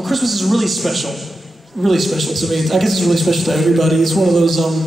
Well, Christmas is really special, really special to me. I guess it's really special to everybody. It's one of those um,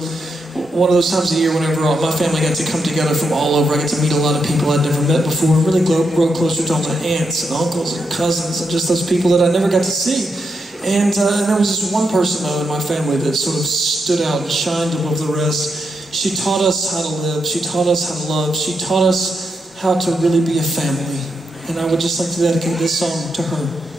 one of those times of year whenever uh, my family got to come together from all over. I get to meet a lot of people I'd never met before. Really grow, grow closer to all my aunts and uncles and cousins and just those people that I never got to see. And, uh, and there was this one person though in my family that sort of stood out and shined above the rest. She taught us how to live. She taught us how to love. She taught us how to really be a family. And I would just like to dedicate this song to her.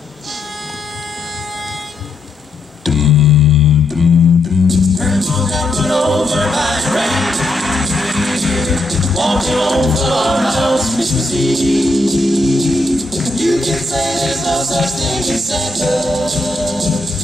Christmas Eve. You can say there's no such thing as Santa,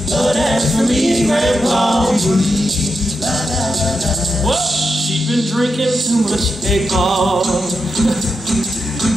but as for me and Grandpa, we believe. La la la la. Well, she'd been drinking too much alcohol.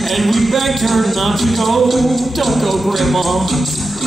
and we begged her not to go. Don't go, Grandma.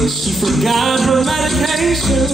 She forgot her medication.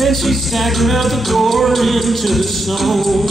And she staggered out the door into the snow.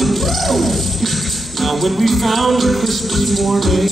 Now when we found her Christmas morning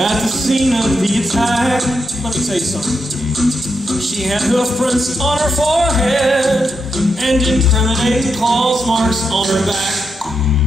at the scene of the attack, let me tell you something. She had hoof prints on her forehead and incriminating Claus marks on her back.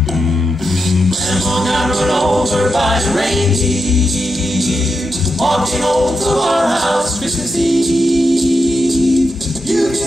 Grandma got run over by the reindeer. Walking from our house Christmas Eve.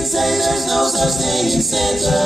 Can say there's no such thing as Santa,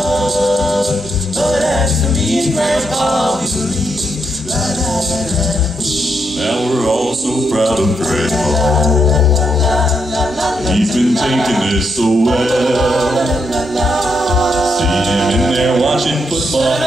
but as for me and Grandpa, we believe. La la la la. Now we're all so proud of Grandpa. He's been taking this so well. See him in there watching football,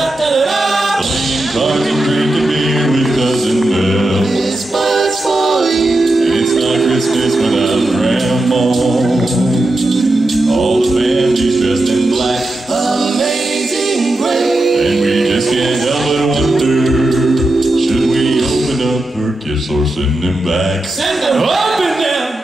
them back? Send them and down.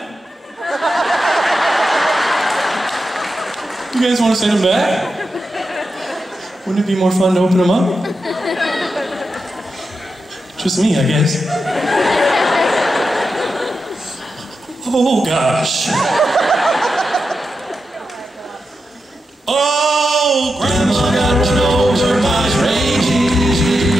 You guys want to send them back? Wouldn't it be more fun to open them up? Just me, I guess. Oh gosh. Oh,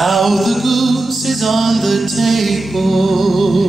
Now the goose is on the table,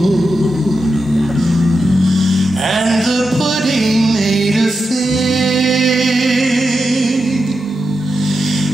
and the pudding made of fig,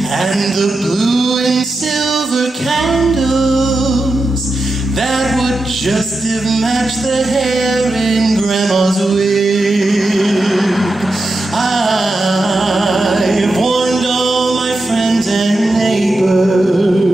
and the blue and silver candles that would just have matched the hair in Grandma's wig. I've warned all my friends and neighbors.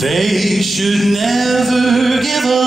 They should never give a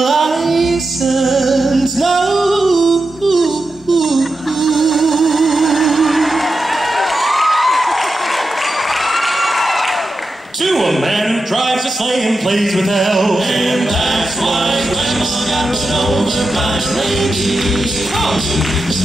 license. No. To a man who drives a sleigh and plays with elves. And that's why Grandma got run over by a reindeer.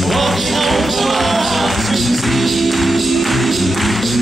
Walking home from our house Christmas Eve.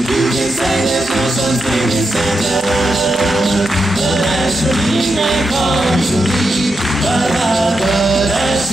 You can say there's no such thing as Santa,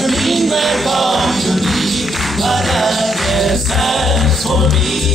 but as for me and Grandpa. But I guess that's for me